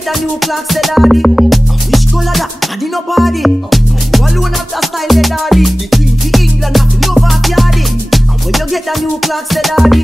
get a new Clarks, say daddy? Which color that? Daddy no party. Have the style, say daddy. The queen for England, have to love off yardy. When you get a new Clarks, say daddy?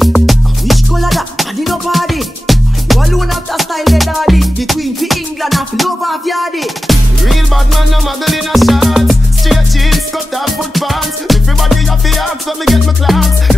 Which color that? Daddy no party. Have the style, say daddy. The queen for England, have to love off yardy. Real bad man, no muggle in a shots. Straight jeans, cut off foot pants. Everybody have to ask when me get my Clarks.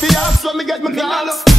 To ask when me get my Clarks.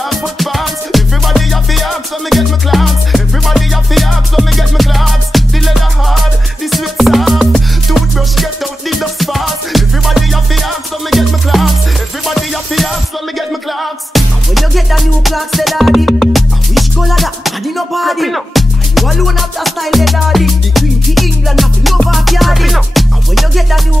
Jeans, cut off foot pants. Everybody have to ask when me get my Clarks. Everybody have to ask when me get my Clarks. The leather hard, the sweat soft. Toothbrush get out the dust fast. Everybody have to ask when me get my Clarks. Everybody have to ask when me get my Clarks. And when you get a new Clarks, say daddy. And which color that? Daddy no party. Prepping you alone have the style, say daddy. The queen for England, have to love off yardy. And when you get a new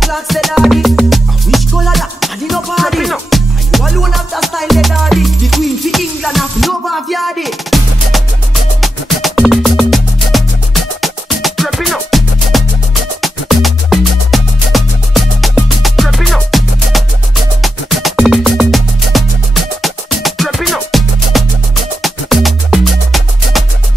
Clarks, say daddy. style the daddy. The queen for England of love of yardy. Up. Up. Up.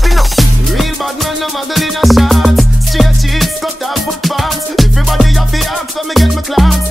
Up. Real bad man, no shots. Straight cut off pants. Everybody have the let me get my class.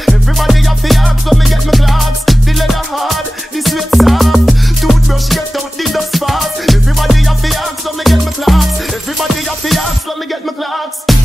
Clarks. Everybody up the ass, let me get my Clarks.